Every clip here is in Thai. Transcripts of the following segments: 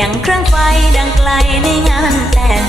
ยงเครื่องไฟดังไกลในงานแต่ง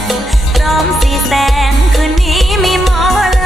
พร้อมสีแสงคืนนี้มีหมอล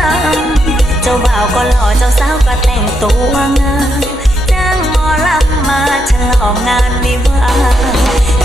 ำเจ้าบ่าวก็หล่อเจ้าสาวก็แต่งตัวงามจ้างหมอลำมาฉลองงานวิวา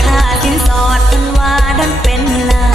ข้าสินสอดพันวาดันเป็นลา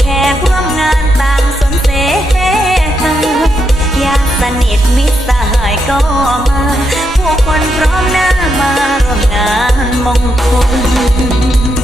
แค่ร่วมงานต่างสนเสฮอยากสนิทมิตรหายก็มาผู้คนพร้อมหน้ามาร่วมงานมงคล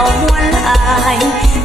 เามวนอาย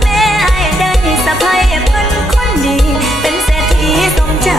แม่อาได้สะพายเป็นคนดี เป็นเศรษฐีสมใจ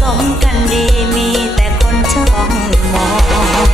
สมกันดีมีแต่คนช่องมอง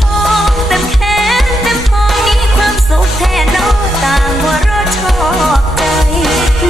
ทองเต็มแขนเต็มทองนี้ความสุขแท้น้องต่างว่าราะชอบใจ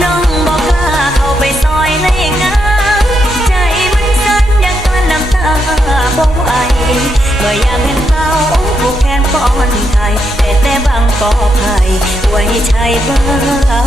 น้องบอกกล้าเข้าไปซอยในงานใจมันสั่นยังกลั้นน้ำตาบ่ไหวเมื่อยามเห็นเขาผูกแขนป้อนไทยแต่แต่บางกอภัยไว้ใช้เบาเบา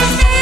Thank you.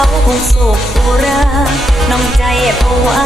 เขาคงสูบบุราน้องใจภาวะ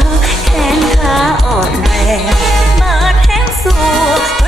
แขนขาอ่อนแรงมาแทงสูบ